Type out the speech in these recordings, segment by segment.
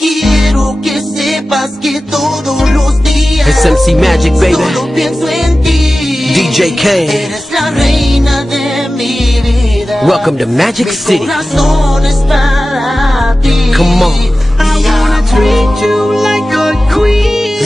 Quiero que sepas que todos los días It's MC Magic, baby. Solo pienso en ti. DJ Kane. Eres la reina de mi vida. Welcome to Magic mi City. corazón es para ti. Come on. I wanna treat you like a queen.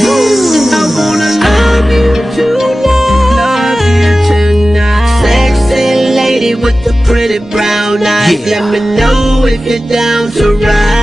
I wanna love you tonight. Love you tonight. Sexy lady with the pretty brown eyes. Yeah. Let me know if you're down to ride.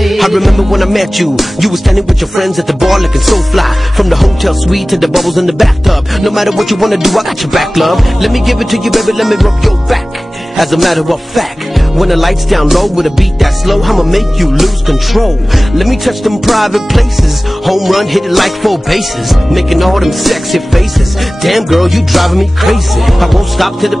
Remember when I met you. You were standing with your friends at the bar looking so fly. From the hotel suite to the bubbles in the bathtub. No matter what you wanna do, I got your back, love. Let me give it to you, baby. Let me rub your back. As a matter of fact, when the lights down low with a beat that slow, I'ma make you lose control. Let me touch them private places. Home run, hit it like four bases. Making all them sexy faces. Damn girl, you driving me crazy. I won't stop till the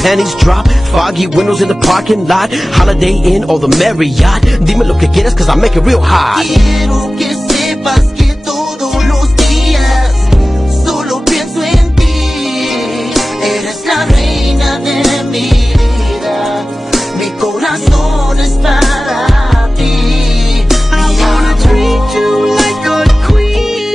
panties drop. Foggy windows in the parking lot. Holiday Inn or the Marriott. Dime lo que quieras, cause I make it real hot.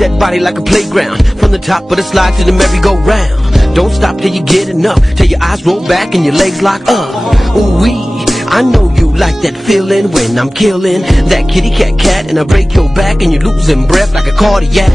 That body like a playground. From the top of the slide to the merry-go-round. Don't stop till you get enough. Till your eyes roll back and your legs lock up. Ooh wee. I know you like that feeling when I'm killing that kitty cat cat and I break your back and you're losing breath like a cardiac.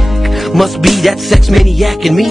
Must be that sex maniac in me.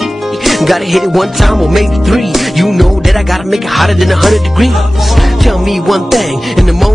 Gotta hit it one time or maybe three. You know that I gotta make it hotter than a hundred degrees. Tell me one thing in the you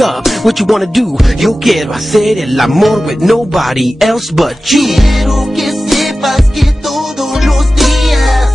wake up, what you wanna do? Yo quiero hacer el amor with nobody else but you. Quiero que sepas que todos los días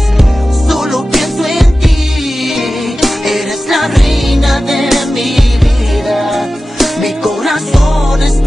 solo pienso en ti. Eres la reina de mi vida. Mi corazón es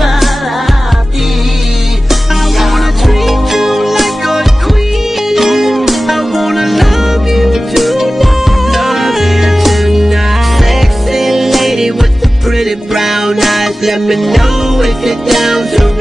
Let me know if you're down to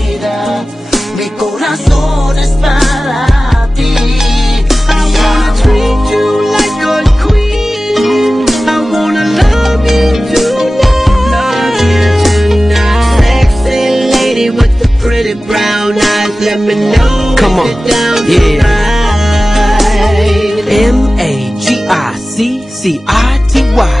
C C I T Y.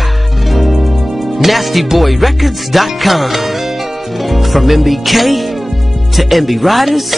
NastyBoyRecords.com. From NBK to NB Ridaz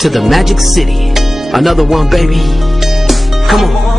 to the Magic City. Another one, baby. Come on.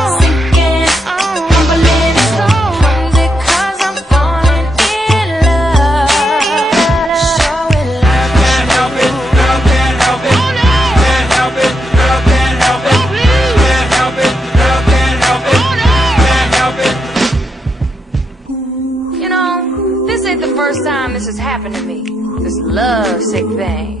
ain't the first time this has happened to me. This love sick thing.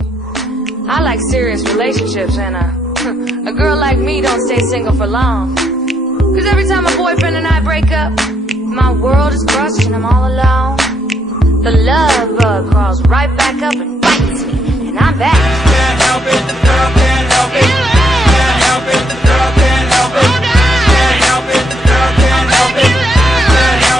I like serious relationships, and a, a girl like me don't stay single for long. Cause every time my boyfriend and I break up, my world is crushed and I'm all alone. The love bug crawls right back up and bites me, and I'm back. Can't help it, the girl can't help it.